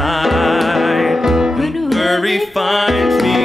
night. When worry finds me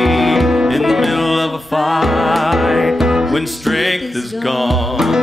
in the middle of a fight. When strength is gone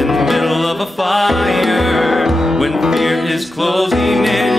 in the middle of a fire. When fear is closing in.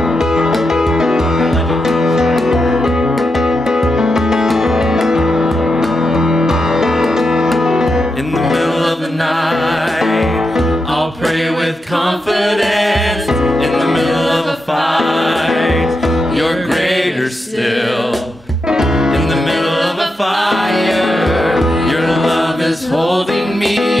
with confidence in the middle of a fight. You're greater still in the middle of a fire. Your love is holding me.